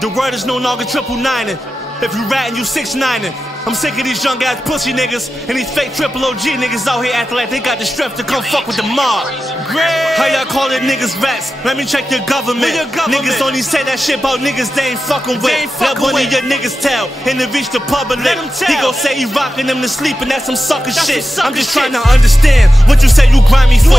The word is no longer triple nining. If you ratting, you six nining. I'm sick of these young ass pussy niggas and these fake triple OG niggas out here acting like they got the strength to come fuck with the mob. How y'all call it niggas rats? Let me check your government. your government? Niggas only say that shit about niggas they ain't fucking with. Ain't fucking one with. of your niggas tell and then reach the public. He gon' say he rocking them to sleep and that's some sucker That's shit. some I'm just shit. trying to understand what you say you grind me for.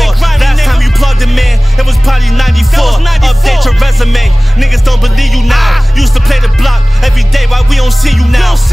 Last nigga. time you plugged it, man, it was probably 94.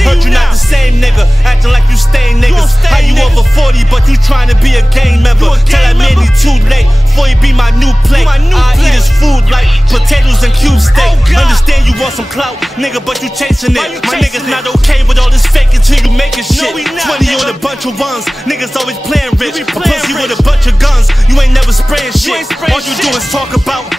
Heard you you not the same nigga, acting like you stay niggas. How you over 40, but you trying to be a gang member? You Tell that man he too late before he be my new plate. I eat his food like potatoes and cube steak. Understand you want some clout, nigga, but you chasing it. My niggas not okay with all this fake until you making shit. we 20 on a bunch of ones, niggas always playing rich. A pussy with a bunch of guns, you ain't never spraying shit. all you do is talk about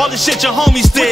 all the shit your homies did. your homies Shots did.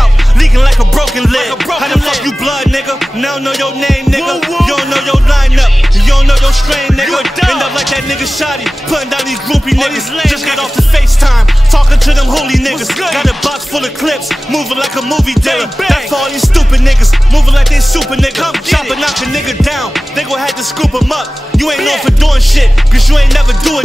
Leave a nigga scalp, leaking like a broken lid. a broken How the fuck you blood, nigga? Now know your name, nigga. Woo, woo. You don't know your lineup, you don't know your strain, nigga. End up like that nigga Shotti, putting down these groupie niggas. these Just got niggas. off the FaceTime, talking to them holy niggas. Got a box full of clips, moving like a movie dealer. Bang, bang. That's for all these stupid niggas, moving like they super niggas. Chopping out the nigga down, they gon' have to scoop him up. You ain't known for doing shit, cause you ain't never do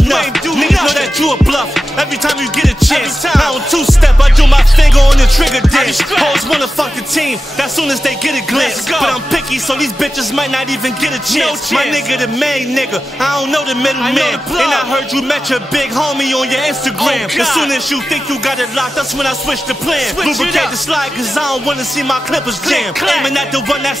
enough. do niggas know that you a bluff. Every time you get a chance. I don't two step, I do my finger on the trigger dance. Hoes wanna fuck the team, as soon as they get a. Let's. But I'm picky, so these bitches might not even get a chance. My chance. nigga, the main nigga, I don't know the middle I man. the. And I heard you met your big homie on your Instagram. Oh, as soon as you think you got it locked, that's when I switch the plan. Switch it Lubricate the slide, cause I don't wanna see my clippers jam. Aiming at the one that's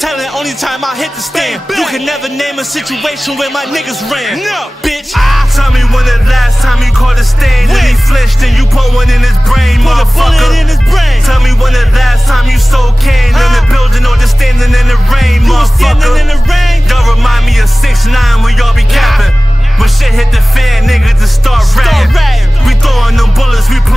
telling, only time I hit the stand. You can never name a situation where my niggas ran. No. Bitch, I tell me when the last time you caught a stain and he When? flinched and you put one in his brain, Put motherfucker. in his brain. Tell me when the last time you sold cane in the ah. building or just standing in the rain, You motherfucker. standing in the rain.